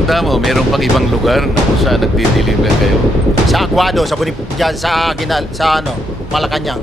pagkakatanda mo, meron pang ibang lugar na kung saan nagdi-deliver kayo? Sa Aguado, sa Bonif dyan, sa, Ginal, sa ano, Malacanang.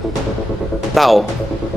Tao,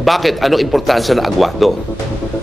bakit ano importansya ng Aguado?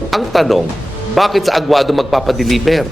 Ang tanong, bakit sa Aguado magpapadeliver?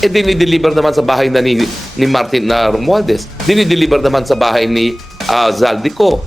Eh, dinideliver naman sa bahay na ni, ni Martin na Romualdez. Dinideliver naman sa bahay ni ah, Zaldico.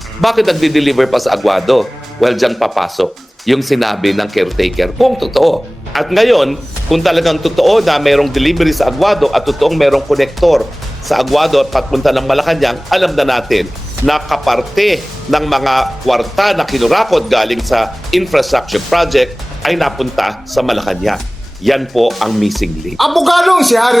Bakit nagdi-deliver pa sa Aguado? Well, dyan papasok yung sinabi ng caretaker kung totoo. At ngayon, kung talagang totoo na merong delivery sa Aguado at totoong merong konektor sa Aguado at papunta ng Malacanang, alam na natin na kaparte ng mga kwarta na kinurakot galing sa infrastructure project ay napunta sa Malacanang. Yan po ang missing link. Abogadong si Harry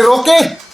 Roque.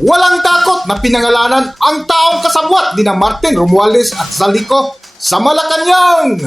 Walang takot na pinangalanan ang taong kasabwat ni na Martin Romualdez at Zalico sa Malacanang.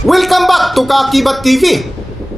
Welcome back to Kakibat TV.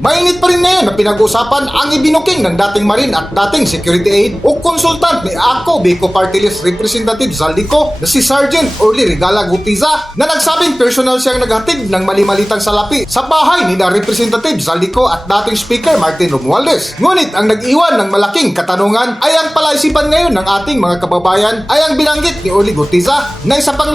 Mainit pa rin ngayon na pinag-usapan ang ibinuking ng dating Marine at dating Security Aide o konsultant ni Ako Biko Party List Representative Zaldico na si Sergeant Orly Regala Gutiza na nagsabing personal siyang naghatid ng mali-malitang salapi sa bahay ni na Representative Zaldico at dating Speaker Martin Romualdez. Ngunit ang nag-iwan ng malaking katanungan ay ang palaisipan ngayon ng ating mga kababayan ay ang binanggit ni Orly Gutiza na isa pang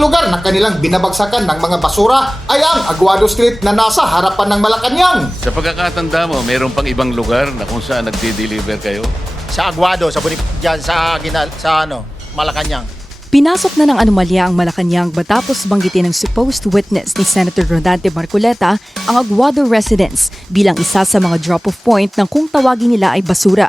lugar na kanilang binabagsakan ng mga basura ay ang Aguado Street na nasa harapan ng Malacanang. Sa pagkakatanda mo, meron pang ibang lugar na kung saan nagdi-deliver kayo? Sa Aguado, sa Bonif dyan, sa, Ginal, sa ano, Malacanang. Pinasok na ng anomalya ang Malacanang matapos banggitin ng supposed witness ni Senator Rodante Marcoleta ang Aguado residence bilang isa sa mga drop-off point ng kung tawagin nila ay basura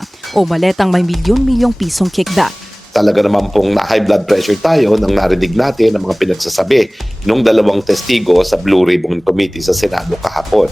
o maletang may milyon-milyong pisong kickback. talaga naman pong na high blood pressure tayo nang narinig natin ang mga pinagsasabi nung dalawang testigo sa Blue Ribbon Committee sa Senado kahapon.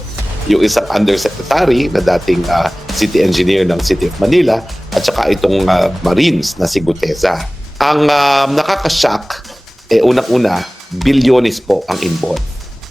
Yung isang undersecretary na dating ah, city engineer ng City of Manila at saka itong ah, Marines na si Guteza. Ang ah, nakakashock, eh unang-una, bilyones po ang involved.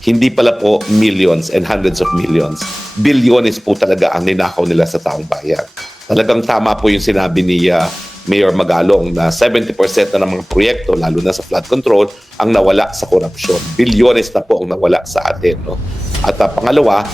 Hindi pala po millions and hundreds of millions. Bilyones po talaga ang ninakaw nila sa taong bayan. Talagang tama po yung sinabi ni ah, Mayor Magalong na 70% na ng mga proyekto, lalo na sa flood control, ang nawala sa korupsyon. Bilyones na po ang nawala sa atin. No? At ah, pangalawa,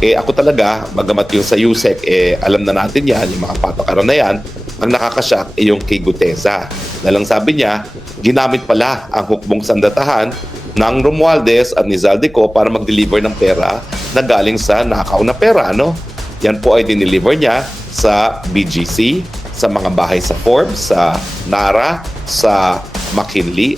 eh, ako talaga, bagamat yung sa USEC, eh, alam na natin yan, yung mga patakaran na yan, ang nakakashock ay yung kay Guteza. Na lang sabi niya, ginamit pala ang hukbong sandatahan ng Romualdez at ni Zaldico para mag-deliver ng pera na galing sa nakaw na pera. No? Yan po ay dineliver niya sa BGC, sa mga bahay sa Forbes, sa Nara, sa McKinley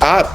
at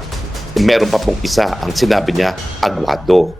meron pa pong isa ang sinabi niya, Aguado.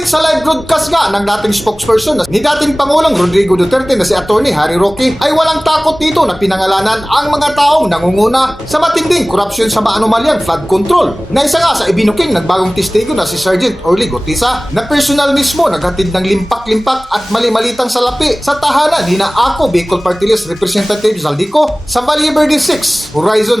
Ngunit sa live broadcast nga ng dating spokesperson na ni dating Pangulong Rodrigo Duterte na si Attorney Harry Roque ay walang takot dito na pinangalanan ang mga taong nangunguna sa matinding korupsyon sa maanomalyang flood control. Na isa nga sa ibinuking ng bagong testigo na si Sergeant Orly Gotisa na personal mismo naghatid ng limpak-limpak at mali-malitang salapi sa tahanan ni na Ako Bicol Party Representative Zaldico sa Verde 6, Horizon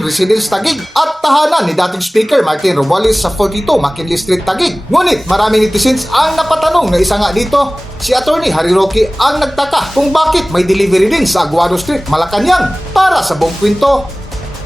Residence Taguig at tahanan ni dating Speaker Martin Romualdez sa 42 McKinley Street Taguig. Ngunit maraming netizens ang napatanong na isa nga dito, si Attorney Harry Roque ang nagtaka kung bakit may delivery din sa Aguado Street, Malacanang para sa buong kwento.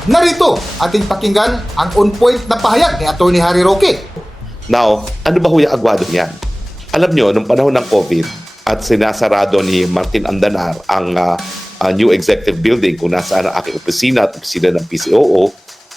Narito ating pakinggan ang on-point na pahayag ni Attorney Harry Roque. Now, ano ba ho yung agwado niyan? Alam nyo, nung panahon ng COVID at sinasarado ni Martin Andanar ang ah, new executive building kung nasaan ang aking opisina at opisina ng PCOO,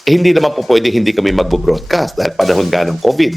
eh, hindi naman po pwede hindi kami magbo-broadcast dahil panahon nga ng COVID,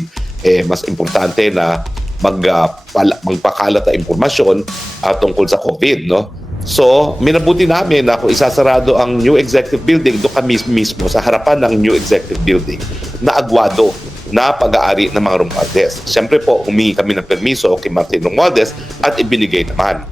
eh, mas importante na mag, ah, pala- magpakalat na impormasyon ah, tungkol sa COVID. No? So, minabuti namin na kung isasarado ang new executive building, doon kami mismo sa harapan ng new executive building na agwado na pag-aari ng mga Romualdez. Siyempre po, humingi kami ng permiso kay Martin Romualdez at ibinigay naman.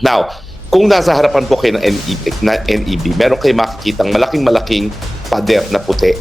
Now, kung nasa harapan po kayo ng NEB, na NEB meron kayo makikitang malaking-malaking pader na puti.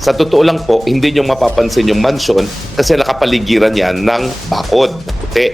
Sa totoo lang po, hindi nyo mapapansin yung mansion kasi nakapaligiran yan ng bakod na puti.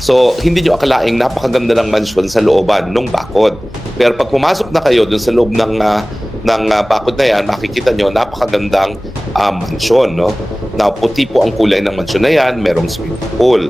So, hindi nyo akalaing napakaganda ng mansion sa looban ng bakod. Pero pag pumasok na kayo dun sa loob ng, ah, ng ah, bakod na yan, makikita nyo napakagandang ah, mansion. No? Now, puti po ang kulay ng mansion na yan, merong swimming pool.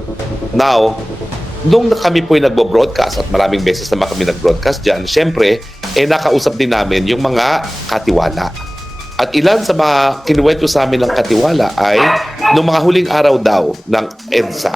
Now, Nung kami po yung nagbo-broadcast at maraming beses naman kami nag-broadcast dyan, syempre, eh nakausap din namin yung mga katiwala. At ilan sa mga kinuwento sa amin ng katiwala ay Noong mga huling araw daw ng EDSA,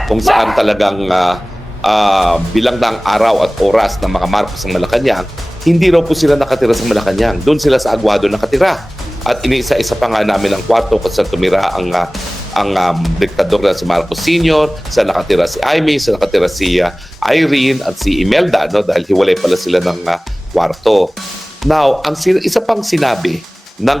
kung saan talagang ah, ah, bilang ng araw at oras ng mga Marcos ng Malacanang, hindi raw po sila nakatira sa Malacanang. Doon sila sa Aguado nakatira. At iniisa-isa pa nga namin ang kwarto kung saan tumira ang ah, ang um, diktador na si Marcos Sr., sa nakatira si Aimee, sa nakatira si ah, Irene at si Imelda, no? dahil hiwalay pala sila ng ah, kwarto. Now, ang isa pang sinabi ng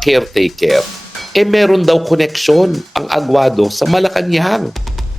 caretaker, eh meron daw connection ang Aguado sa Malacanang.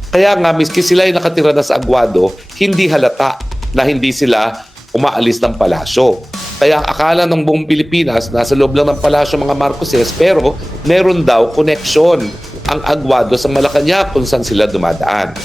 Kaya nga, miski sila ay nakatira na sa Aguado, hindi halata na hindi sila umaalis ng palasyo. Kaya akala ng buong Pilipinas, nasa loob lang ng palasyo mga Marcoses, pero meron daw connection ang Aguado sa Malacanang kung saan sila dumadaan.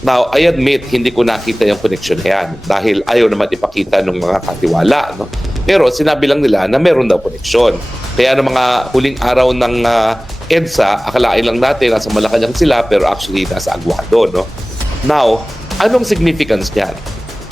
Now, I admit, hindi ko nakita yung connection na yan dahil ayaw naman ipakita ng mga katiwala. No? Pero sinabi lang nila na meron daw connection. Kaya ng mga huling araw ng ah, EDSA, akalain lang natin nasa Malacanang sila pero actually nasa Aguado. No? Now, anong significance niyan?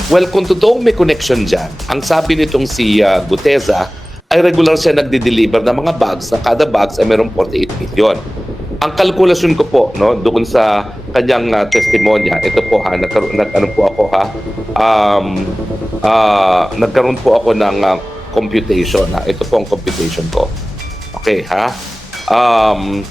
Well, kung totoong may connection dyan, ang sabi nitong si uh, Guteza ay regular siya nagde-deliver ng mga bags na kada bags ay merong 48 million. Ang kalkulasyon ko po no doon sa kanyang uh, testimonya, ito po ha, nagkaroon nag, ano po ako ha, um, ah, nagkaroon po ako ng uh, computation ha. Ito po ang computation ko. Okay ha. Um,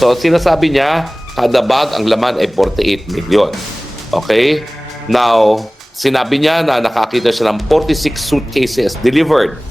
so sinasabi niya, kada bag ang laman ay 48 million. Okay? Now, sinabi niya na nakakita siya ng 46 suitcases delivered.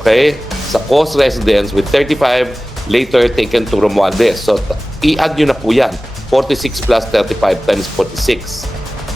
Okay? Sa Coast Residence with 35 later taken to Romualdez. So, i-add nyo na po yan. 46 plus 35 times 46.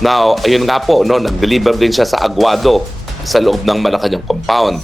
Now, ayun nga po, no, nag-deliver din siya sa Aguado sa loob ng Malacanang compound.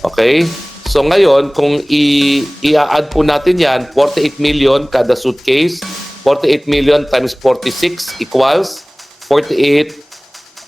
Okay? So ngayon, kung i- i-add po natin yan, 48 million kada suitcase, 48 million times 46 equals 48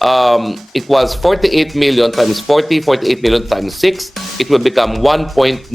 um, equals 48 million times 40, 48 million times 6, it will become 1.9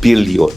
billion.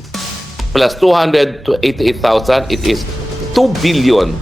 Plus 288,000, it is 2 billion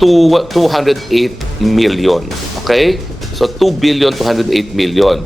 to 208 million. Okay? So 2 billion 208 million.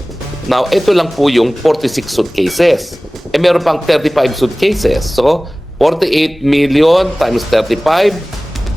Now, ito lang po yung 46 suitcases. Eh, meron pang 35 suitcases. So, 48 million times 35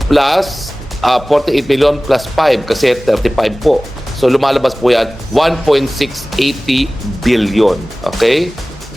plus ah, 48 million plus 5 kasi 35 po. So lumalabas po yan 1.680 billion. Okay?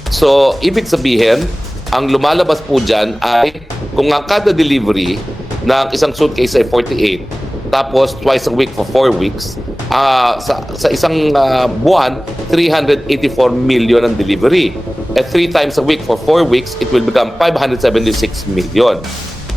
So ibig sabihin, ang lumalabas po dyan ay kung ang kada delivery ng isang suitcase ay 48 tapos twice a week for 4 weeks, ah, sa, sa isang ah, buwan, 384 million ang delivery. At 3 times a week for 4 weeks, it will become 576 million.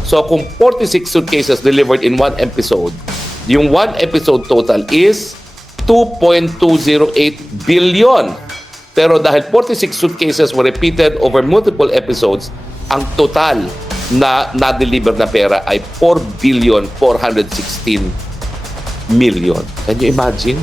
So kung 46 suitcases delivered in one episode, yung one episode total is 2.208 billion. Pero dahil 46 suitcases were repeated over multiple episodes, ang total na na-deliver na pera ay 4 billion 416 million. Can you imagine?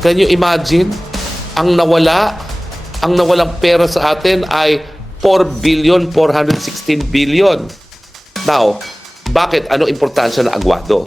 Can you imagine? Ang nawala, ang nawalang pera sa atin ay 4 billion 416 billion. Now, bakit? Ano importansya ng Aguado?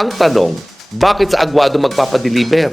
Ang tanong, bakit sa Aguado magpapadeliver?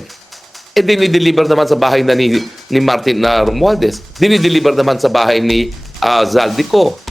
Eh, dinideliver naman sa bahay na ni, ni Martin na Romualdez. Dinideliver naman sa bahay ni ah, Zaldico.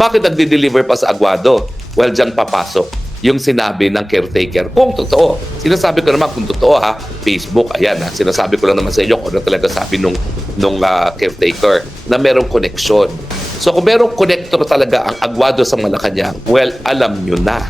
Bakit nagdi-deliver pa sa Aguado? Well, dyan papasok yung sinabi ng caretaker. Kung totoo. Sinasabi ko naman kung totoo ha. Facebook, ayan ha. Sinasabi ko lang naman sa inyo kung ano talaga sabi nung, nung ah, caretaker na merong connection. So kung merong connector talaga ang Aguado sa Malacanang, well, alam nyo na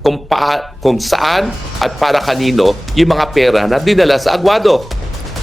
kung, pa, kung saan at para kanino yung mga pera na dinala sa Aguado.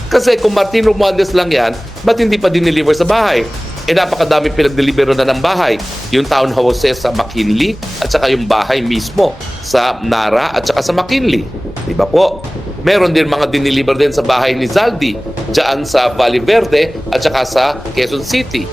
Kasi kung Martin Romualdez lang yan, ba't hindi pa dineliver sa bahay? Eh napakadami pinag-deliver na ng bahay. Yung townhouses sa McKinley at saka yung bahay mismo sa Nara at saka sa McKinley. Di ba po? Meron din mga dineliver din sa bahay ni Zaldi dyan sa Valley Verde at saka sa Quezon City.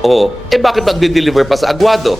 Oh, eh bakit magde-deliver pa sa Aguado?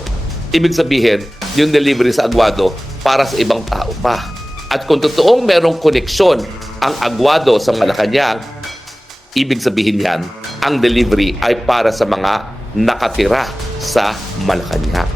Ibig sabihin, yung delivery sa Aguado para sa ibang tao pa. At kung totoong merong koneksyon ang Aguado sa Malacanang, ibig sabihin yan, ang delivery ay para sa mga nakatira sa Malacanang.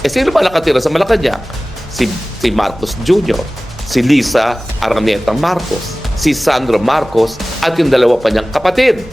Eh sino ba nakatira sa Malacanang? Si, si Marcos Jr., si Lisa Araneta Marcos, si Sandro Marcos, at yung dalawa pa niyang kapatid.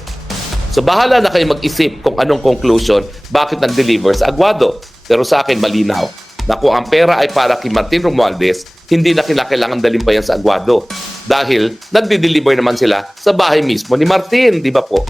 So bahala na kayo mag-isip kung anong conclusion bakit nag-deliver sa Aguado. Pero sa akin malinaw, na kung ang pera ay para kay Martin Romualdez, hindi na kinakailangan dalhin pa yan sa Aguado. Dahil nagdi-deliver naman sila sa bahay mismo ni Martin, di ba po?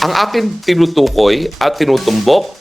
Ang akin tinutukoy at tinutumbok,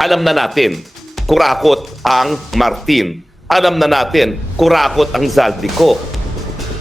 alam na natin, kurakot ang Martin. Alam na natin, kurakot ang Zaldico.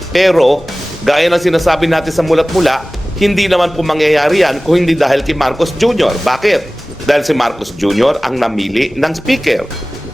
Pero, gaya ng sinasabi natin sa mulat-mula, hindi naman po mangyayari yan kung hindi dahil kay Marcos Jr. Bakit? Dahil si Marcos Jr. ang namili ng speaker.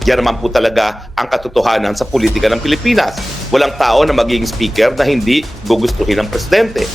Yan naman po talaga ang katotohanan sa politika ng Pilipinas. Walang tao na magiging speaker na hindi gugustuhin ng presidente.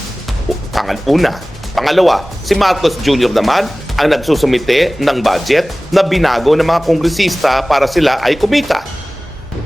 Pangaluna. Pangalawa, si Marcos Jr. naman ang nagsusumite ng budget na binago ng mga kongresista para sila ay kumita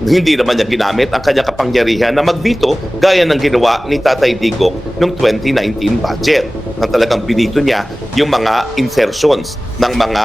hindi naman niya ginamit ang kanyang kapangyarihan na magveto gaya ng ginawa ni Tatay Digong noong 2019 budget na talagang binito niya yung mga insertions ng mga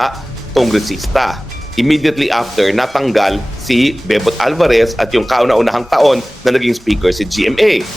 kongresista. Immediately after, natanggal si Bebot Alvarez at yung kauna-unahang taon na naging speaker si GMA.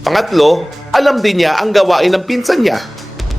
Pangatlo, alam din niya ang gawain ng pinsan niya.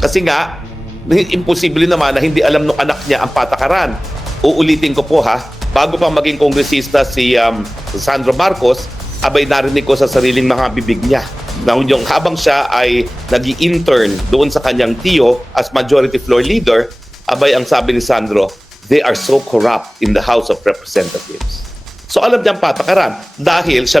Kasi nga, imposible naman na hindi alam ng anak niya ang patakaran. Uulitin ko po ha, bago pa maging kongresista si um, Sandro Marcos, abay narinig ko sa sariling mga bibig niya. Na yung habang siya ay nag intern doon sa kanyang tiyo as majority floor leader, abay ang sabi ni Sandro, they are so corrupt in the House of Representatives. So alam niyang patakaran dahil siya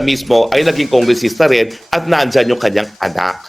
mismo ay naging kongresista rin at nandyan yung kanyang anak.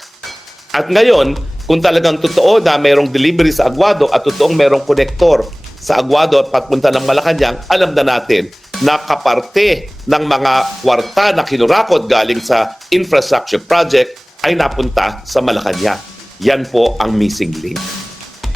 At ngayon, kung talagang totoo na merong delivery sa Aguado at totoong merong konektor sa Aguado at papunta ng Malacanang, alam na natin na kaparte ng mga kwarta na kinurakot galing sa infrastructure project ay napunta sa Malacanang. Yan po ang missing link.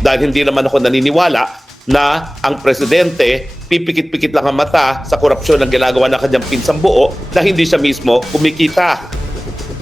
Dahil hindi naman ako naniniwala na ang presidente pipikit-pikit lang ang mata sa korupsyon ng ginagawa ng kanyang pinsang buo na hindi siya mismo kumikita.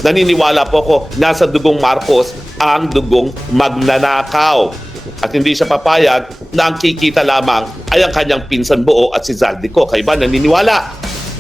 Naniniwala po ako nasa dugong Marcos ang dugong magnanakaw. At hindi siya papayag na ang kikita lamang ay ang kanyang pinsan buo at si Zaldico. Kayo ba naniniwala?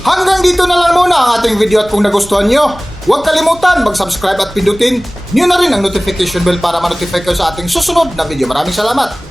Hanggang dito na lang muna ang ating video at kung nagustuhan nyo, huwag kalimutan mag-subscribe at pindutin nyo na rin ang notification bell para ma-notify kayo sa ating susunod na video. Maraming salamat!